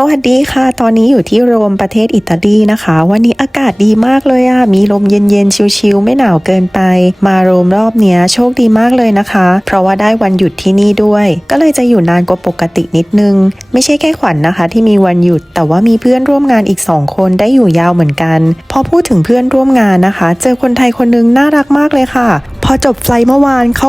สวัสดีค่ะ ตอนนี้อยู่ที่โรมประเทศอิตาลีนะคะ วันนี้อากาศดีมากเลยอะมีลมเย็นๆ ชิลๆ ไม่หนาวเกินไป มาโรมรอบเนี้ยโชคดีมากเลยนะคะ เพราะว่าได้วันหยุดที่นี่ด้วย ก็เลยจะอยู่นานกว่าปกตินิดนึง ไม่ใช่แค่ขวัญนนะคะ ที่มีวันหยุด แต่ว่ามีเพื่อนร่วมงานอีก 2 คนได้อยู่ยาวเหมือนกัน พอพูดถึงเพื่อนร่วมงานนะคะ เจอคนไทยคนนึงน่ารักมากเลยค่ะ พอจบไฟล์เมื่อวานเขา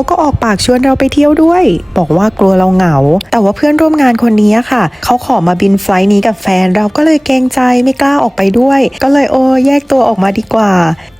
ก็ออกปากชวนเราไปเที่ยวด้วย บอกว่ากลัวเราเหงา แต่ว่าเพื่อนร่วมงานคนนี้ค่ะเขาขอมาบินไฟล์นี้กับแฟน เราก็เลยเกรงใจไม่กล้าออกไปด้วย ก็เลยโอ้แยกตัวออกมาดีกว่า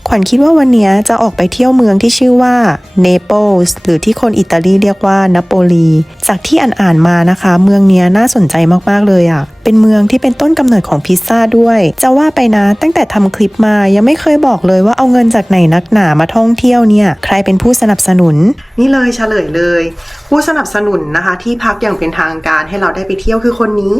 ขวัญคิดว่าวันนี้จะออกไปเที่ยวเมืองที่ชื่อว่าเนเปิลส์หรือที่คนอิตาลีเรียกว่านโปลีจากที่อ่านๆมานะคะ เมืองนี้น่าสนใจมากๆเลยอะ่ะเป็นเมืองที่เป็นต้นกำเนิดของพิซซ่าด้วย จะว่าไปนะตั้งแต่ทำคลิปมายังไม่เคยบอกเลยว่าเอาเงินจากไหนนักหนามาท่องเที่ยวเนี่ย ใครเป็นผู้สนับสนุน นี่เลยเฉลยเลย ผู้สนับสนุนนะคะ ที่พักอย่างเป็นทางการให้เราได้ไปเที่ยวคือคนนี้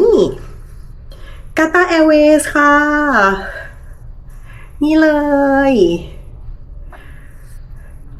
กาตาแอร์เวย์ค่ะ นี่เลย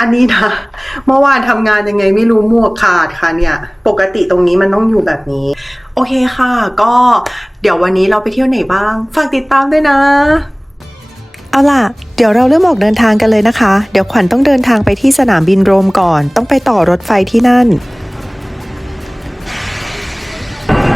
อันนี้นะเมื่อวานทำงานยังไงไม่รู้หมวกขาดค่ะเนี่ย ปกติตรงนี้มันต้องอยู่แบบนี้ โอเคค่ะ ก็เดี๋ยววันนี้เราไปเที่ยวไหนบ้าง ฝากติดตามด้วยนะเอาล่ะ เดี๋ยวเราเริ่มออกเดินทางกันเลยนะคะ เดี๋ยวขวัญต้องเดินทางไปที่สนามบินโรมก่อน ต้องไปต่อรถไฟที่นั่น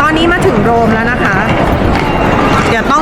ตอนนี้มาถึงโรมแล้วนะคะ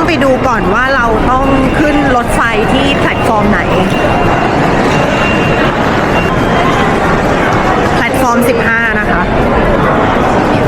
ไปดูก่อนว่าเราต้องขึ้นรถไฟที่แพลตฟอร์มไหน แพลตฟอร์ม 15 นะคะ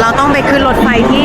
เราต้องไปขึ้นรถไฟที่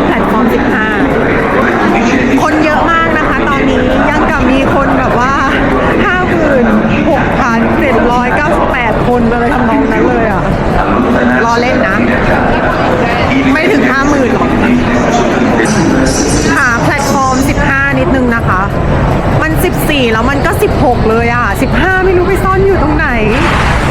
แล้วมันก็ 16 เลยอะ 15 ไม่รู้ไปซ่อนอยู่ตรงไหน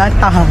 หน้าต่าง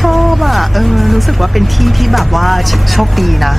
ชอบอะ เออ รู้สึกว่าเป็นที่ที่แบบว่าโชคดีนะ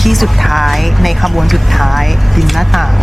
ที่สุดท้ายในขบวนสุดท้ายริมหน้าต่าง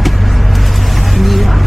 นี่ว่ะ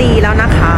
ลีแล้วนะคะ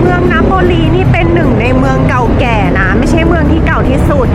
เมืองนโปลีนี่เป็นหนึ่งในเมืองเก่าแก่นะ ไม่ใช่เมืองที่เก่าที่สุด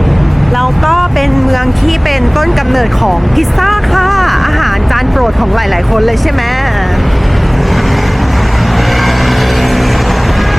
แล้วก็เป็นเมืองที่เป็นต้นกำเนิดของพิซซ่าค่ะ อาหารจานโปรดของหลาย ๆ คนเลยใช่ไหม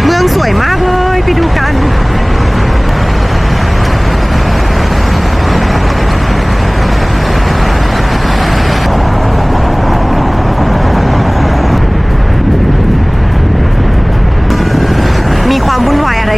เมืองสวยมากเลยไปดูกัน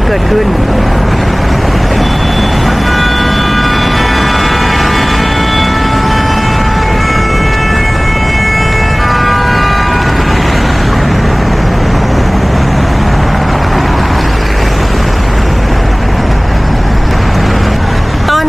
เกิดขึ้น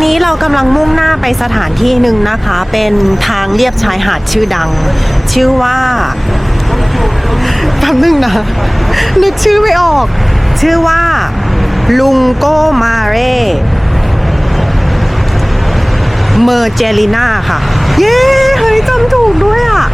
นี้เรากำลังมุ่งหน้าไปสถานที่หนึ่งนะคะ เป็นทางเรียบชายหาดชื่อดัง ชื่อว่าแป๊บนึงนะ นึกชื่อไม่ออก ชื่อว่า ลุงโกมาเร่เมอร์เจลิน่าค่ะ เย้ เฮ้ยจำถูกด้วยอะ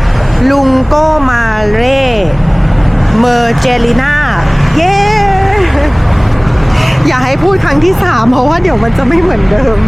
ลุงโกมาเร่เมอร์เจลิน่า เย้ อย่าให้พูดครั้งที่สามเพราะว่าเดี๋ยวมันจะไม่เหมือนเดิม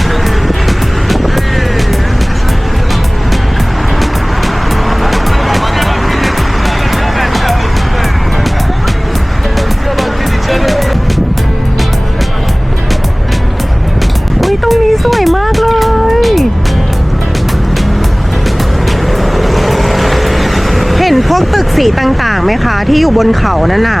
ที่อยู่บนเขานั่นน่ะ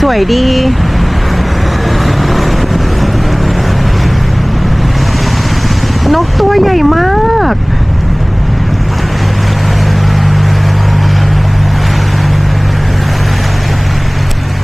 สวยดี นกตัวใหญ่มาก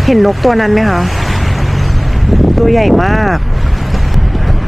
เห็นนกตัวนั้นไหมคะ ตัวใหญ่มาก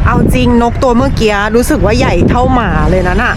เอาจริงนกตัวเมื่อกี้รู้สึกว่าใหญ่เท่าหมาเลยนะน่ะ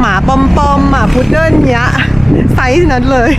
หมาปอมปอมหมาพุดเดิ้ลเนี้ย ไซส์นั้นเลย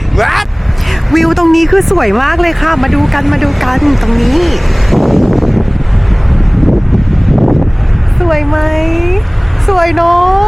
วิวตรงนี้คือสวยมากเลยค่ะ มาดูกันมาดูกันตรงนี้ สวยไหม สวยเนาะ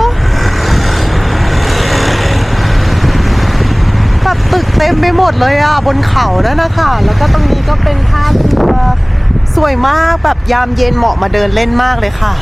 แบบตึกเต็มไปหมดเลยอะ บนเขานั่นนะคะแล้วก็ตรงนี้ก็เป็นท่าเรือสวยมากแบบยามเย็นเหมาะมาเดินเล่นมากเลยค่ะ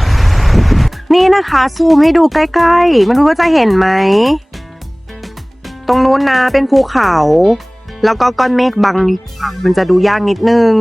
นี่นะคะซูมให้ดูใกล้ๆไม่รู้ว่าจะเห็นไหมต รงนู้นนะเป็นภูเขา แล้วก็ก้อนเมฆบัง มันจะดูยากนิดนึง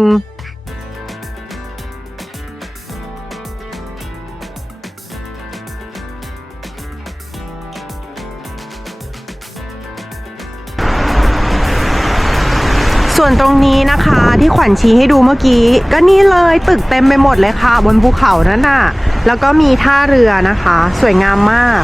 ส่วนตรงนี้นะคะที่ขวัญชี้ให้ดูเมื่อกี้ ก็นี่เลยตึกเต็มไปหมดเลยค่ะ บนภูเขานั่นน่ะ แล้วก็มีท่าเรือนะคะ สวยงามมาก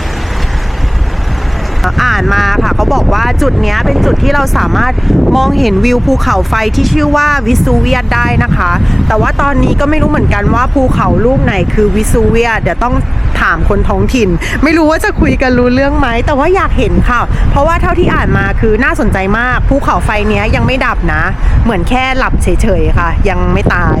อ่านมาค่ะเขาบอกว่าจุดนี้เป็นจุดที่เราสามารถมองเห็นวิวภูเขาไฟที่ชื่อว่าวิสูเวียสได้นะคะ แต่ว่าตอนนี้ก็ไม่รู้เหมือนกันว่าภูเขาลูกไหนคือวิสูเวียเดี๋ยวต้องถามคนท้องถิ่น ไม่รู้ว่าจะคุยกันรู้เรื่องไหม แต่ว่าอยากเห็นค่ะ เพราะว่าเท่าที่อ่านมาคือน่าสนใจมากภูเขาไฟเนี้ยยังไม่ดับนะ เหมือนแค่หลับเฉยๆค่ะ ยังไม่ตาย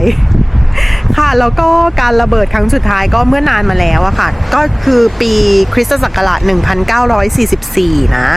ค่ะ แล้วก็การระเบิดครั้งสุดท้ายก็เมื่อนานมาแล้วอะค่ะ ก็คือปีคริสตศักราช 1944 นะ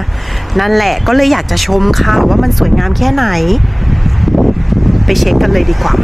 นั่นแหละก็เลยอยากจะชมค่ะว่ามันสวยงามแค่ไหน ไปเช็คกันเลยดีกว่า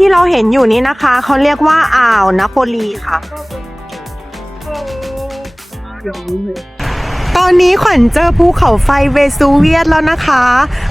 ที่เราเห็นอยู่นี้นะคะ เขาเรียกว่าอ่าวนาโปลีค่ะ ตอนนี้ขวัญเจอภูเขาไฟเวซูเวียสแล้วนะคะ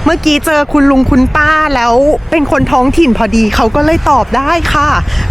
เมื่อกี้เจอคุณลุงคุณป้าแล้วเป็นคนท้องถิ่นพอดีเขาก็เลยตอบได้ค่ะ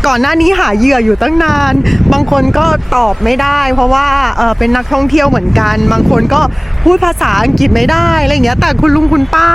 ก่อนหน้านี้หาเหยื่ออยู่ตั้งนาน บางคนก็ตอบไม่ได้ เพราะว่าเออเป็นนักท่องเที่ยวเหมือนกัน บางคนก็พูดภาษาอังกฤษไม่ได้อะไรอย่างเงี้ยแต่คุณลุงคุณป้า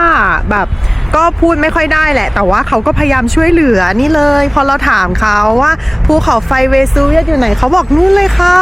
แบบ ก็พูดไม่ค่อยได้แหละ แต่ว่าเขาก็พยายามช่วยเหลือนี่เลย พอเราถามเขาว่าภูเขาไฟเวซูเวียสอยู่ไหนเขาบอกนู่นเลยค่ะ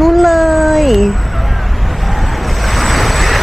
นู่นเลย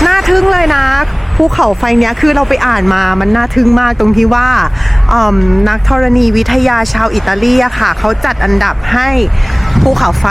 น่าทึ่งเลยนะภูเขาไฟเนี้ยคือเราไปอ่านมามันน่าทึ่งมากตรงที่ว่าอืมนักธรณีวิทยาชาวอิตาลีอะค่ะ เขาจัดอันดับให้ภูเขาไฟ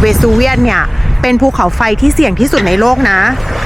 เวซูเวียสเนี่ย เป็นภูเขาไฟที่เสี่ยงที่สุดในโลกนะ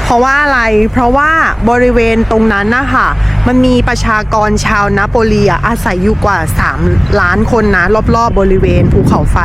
เพราะว่าอะไร เพราะว่าบริเวณตรงนั้นนะคะมันมีประชากรชาวนาโปลีอะอาศัยอยู่กว่า 3 ล้านคนนะ รอบๆบบริเวณภูเขาไฟ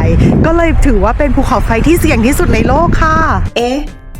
ก็เลยถือว่าเป็นภูเขาไฟที่เสี่ยงที่สุดในโลกค่ะ เอ๊ะ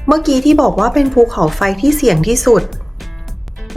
เมื่อกี้ที่บอกว่าเป็นภูเขาไฟที่เสี่ยงที่สุด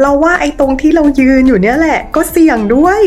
เราว่าไอ้ตรงที่เรายืนอยู่เนี่ยแหละ ก็เสี่ยงด้วย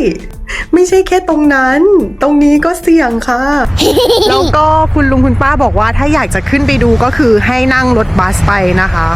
ไม่ใช่แค่ตรงนั้น ตรงนี้ก็เสี่ยงค่ะ แล้วก็คุณลุงคุณป้าบอกว่าถ้าอยากจะขึ้นไปดูก็คือให้นั่งรถบัสไปนะคะ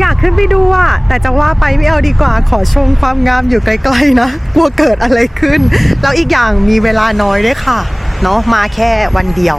อยากขึ้นไปดูอะแต่จะว่าไปไม่เอาดีกว่าขอชมความงามอยู่ไกลๆนะกลัวเกิดอะไรขึ้น แล้วอีกอย่างมีเวลาน้อยด้วยค่ะ เนาะมาแค่วันเดียว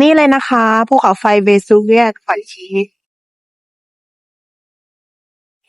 นี่เลยนะคะภูเขาไฟเวซูเวียสขวัญชี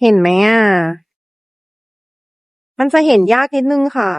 เห็นไหมอะ มันจะเห็นยากนิดนึงค่ะ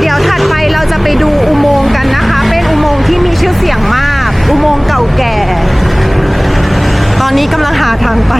เดี๋ยวถัดไปเราจะไปดูอุโมงค์กันนะคะ เป็นอุโมงค์ที่มีชื่อเสียงมาก อุโมงค์เก่าแก่ ตอนนี้กำลังหาทางไป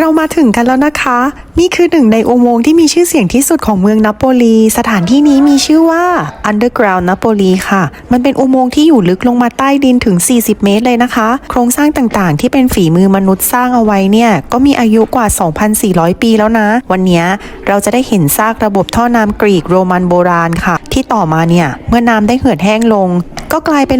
เรามาถึงกันแล้วนะคะ นี่คือหนึ่งในอุโมงค์ที่มีชื่อเสียงที่สุดของเมืองนาโปลี สถานที่นี้มีชื่อว่า Underground Napoli ค่ะ มันเป็นอุโมงค์ที่อยู่ลึกลงมาใต้ดินถึง 40 เมตรเลยนะคะ โครงสร้างต่างๆ ที่เป็นฝีมือมนุษย์สร้างเอาไว้เนี่ย ก็มีอายุกว่า 2,400 ปีแล้วนะ วันนี้เราจะได้เห็นซากระบบท่อน้ำกรีกโรมันโบราณค่ะ ที่ต่อมาเนี่ย เมื่อน้ำได้เหือดแห้งลง ก็กลายเป็น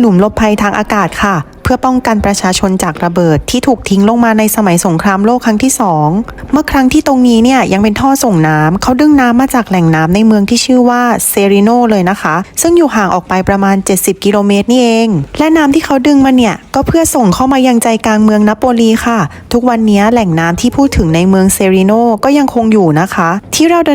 หลุมลบภัยทางอากาศค่ะ พื่อป้องกันประชาชนจากระเบิดที่ถูกทิ้งลงมาในสมัยสงครามโลกครั้งที่ 2 เมื่อครั้งที่ตรงนี้เนี่ยยังเป็นท่อส่งน้ำเขาดึงน้ำมาจากแหล่งน้ำในเมืองที่ชื่อว่าเซริโนเลยนะคะ ซึ่งอยู่ห่างออกไปประมาณ 70 กิโลเมตรนี่เอง และน้ำที่เขาดึงมาเนี่ยก็เพื่อส่งเข้ามายังใจกลางเมืองนโปลีค่ะ ทุกวันนี้แหล่งน้ำที่พูดถึงในเมืองเซริโนก็ยังคงอยู่นะคะ ที่เราเดิ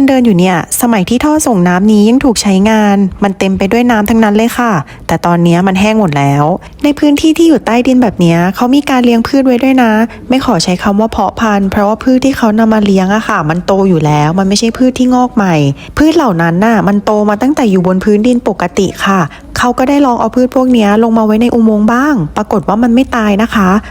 นเดินอยู่เนี่ยสมัยที่ท่อส่งน้ำนี้ยังถูกใช้งาน มันเต็มไปด้วยน้ำทั้งนั้นเลยค่ะ แต่ตอนนี้มันแห้งหมดแล้ว ในพื้นที่ที่อยู่ใต้ดินแบบนี้เขามีการเลี้ยงพืชไว้ด้วยนะ ไม่ขอใช้คำว่าเพาะพันธุ์เพราะว่าพืชที่เขานำมาเลี้ยงอะค่ะ มันโตอยู่แล้ว มันไม่ใช่พืชที่งอกใหม่ พืชเหล่านั้นน่ะ มันโตมาตั้งแต่อยู่บนพื้นดินปกติค่ะเขาก็ได้ลองเอาพืชพวกนี้ลงมาไว้ในอุโมงค์บ้าง ปรากฏว่ามันไม่ตายนะคะ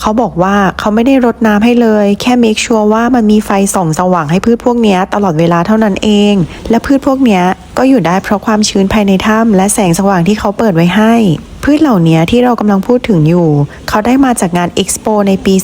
เขาบอกว่าเขาไม่ได้รดน้ำให้เลย แค่เมคชัวร์ว่ามันมีไฟส่องสว่างให้พืชพวกนี้ตลอดเวลาเท่านั้นเอง และพืชพวกนี้ก็อยู่ได้เพราะความชื้นภายในถ้ำและแสงสว่างที่เขาเปิดไว้ให้พืชเหล่านี้ที่เรากำลังพูดถึงอยู่ เขาได้มาจากงานเอ็กซ์โปในปี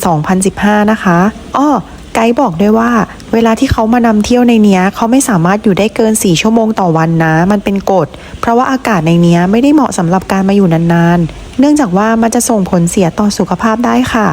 2015 นะคะอ้อไกด์บอกด้วยว่า เวลาที่เขามานำเที่ยวในเนี้ย เขาไม่สามารถอยู่ได้เกิน 4 ชั่วโมงต่อวันนะ มันเป็นกฎ เพราะว่าอากาศในเนี้ยไม่ได้เหมาะสำหรับการมาอยู่นานๆ เนื่องจากว่ามันจะส่งผลเสียต่อสุขภาพได้ค่ะ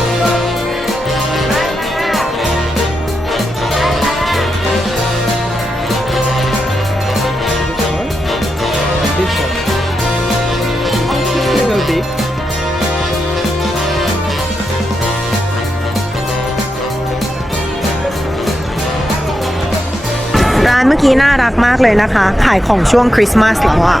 ร้านเมื่อกี้น่ารักมากเลยนะคะ ขายของช่วงคริสต์มาสแล้วอะ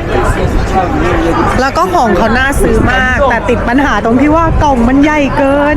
แล้วก็ของเขาน่าซื้อมาก แต่ติดปัญหาตรงที่ว่ากล่องมันใหญ่เกิน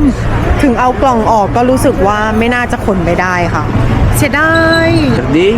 ถึงเอากล่องออกก็รู้สึกว่าไม่น่าจะขนไปได้ค่ะ เสียดาย Saturday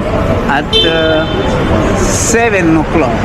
at uh, 7 o'clock.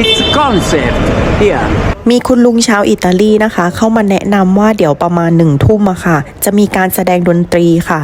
It's concert here. มีคุณลุงชาวอิตาลีนะคะ เข้ามาแนะนำว่าเดี๋ยวประมาณหนึ่งทุ่มอะค่ะ จะมีการแสดงดนตรีค่ะ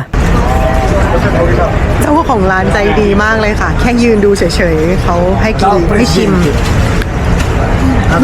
เจ้าของร้านใจดีมากเลยค่ะ แค่ยืนดูเฉยๆเขาให้กินให้ชิม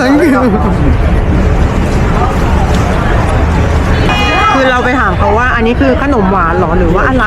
Thank you คือคือเราไปถามเขาว่าอันนี้คือขนมหวานหรอหรือว่าอะไร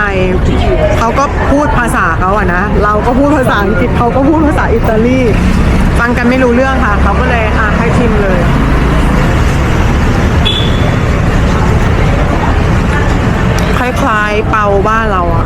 เขาก็พูดภาษาเขาอะนะ เราก็พูดภาษาอังกฤษเขาก็พูดภาษาอิตาลี ฟังกันไม่รู้เรื่องค่ะ เขาก็เลยอะให้ชิมเลย คล้ายๆเปาบ้านเราอะ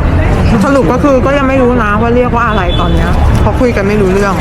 สรุปก็คือก็ยังไม่รู้นะว่าเรียกว่าอะไรตอนเนี้ยเพราะคุยกันไม่รู้เรื่อง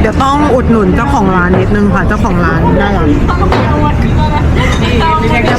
เดี๋ยวต้องอุดหนุนเจ้าของร้านนิดนึงค่ะเจ้าของร้านน่ารัก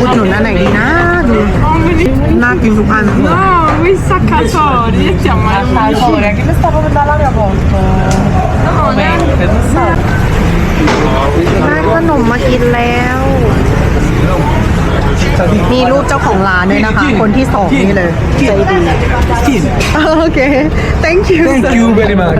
อุดหนุนอันไหนดีนะดู น่ากินทุกอัน No, mi sa casori, chiamiamo che mi sta proprio dalla mia porta. Veramente, non so. ได้ขนมมากินแล้ว มีรูปเจ้าของร้านด้วยนะคะ คนที่สองนี่เลยใจดีโอเค thank you Thank you very much.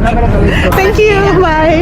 thank you bye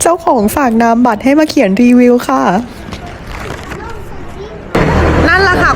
เจ้าของฝากนามบัตรให้มาเขียนรีวิวค่ะนั่นแหละ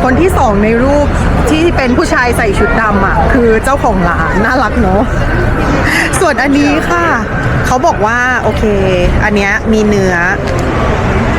คนที่สองในรูปที่เป็นผู้ชายใส่ชุดดำอะ คือเจ้าของร้านน่ารักเนาะส่วนอันนี้ค่ะ เขาบอกว่าโอเค อันเนี้ยมีเนื้อ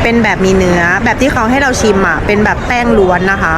เป็นแบบมีเนื้อแบบที่เขาให้เราชิมอะ เป็นแบบแป้งล้วนนะคะ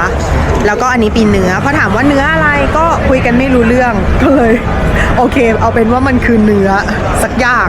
แล้วก็อันนี้ป็นเนื้อพอถามว่าเนื้ออะไรก็คุยกันไม่รู้เรื่องก็เลย โอเค เอาเป็นว่ามันคือเนื้อสักอย่าง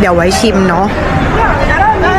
เดี๋ยวไว้ชิมเนาะ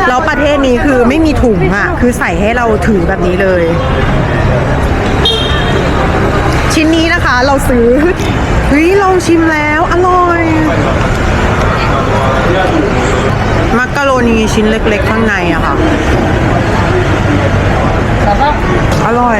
แล้วประเทศนี้คือไม่มีถุงอะ คือใส่ให้เราถือแบบนี้เลย ชิ้นนี้นะคะเราซื้อเฮ้ยลองชิมแล้วอร่อย มักกะโรนีชิ้นเล็กๆข้างในอะค่ะอร่อย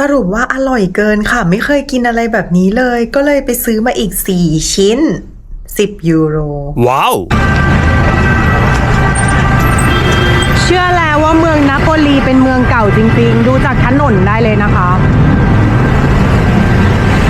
สรุปว่าอร่อยเกินค่ะ ไม่เคยกินอะไรแบบนี้เลย ก็เลยไปซื้อมาอีก 4 ชิ้น 10 ยูโร Wow! เว่าเมืองนาโปลีเป็นเมืองเก่าจริงๆ ดูจากถนนได้เลยนะคะ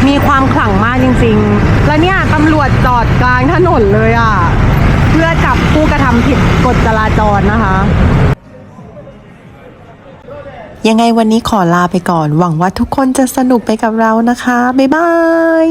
มีความขลังมากจริงๆ แล้วเนี่ยตำรวจจอดกลางถนนเลยอะ เพื่อจับผู้กระทำผิดกฎจราจรนะคะยังไงวันนี้ขอลาไปก่อน หวังว่าทุกคนจะสนุกไปกับเรานะคะ บ๊ายบาย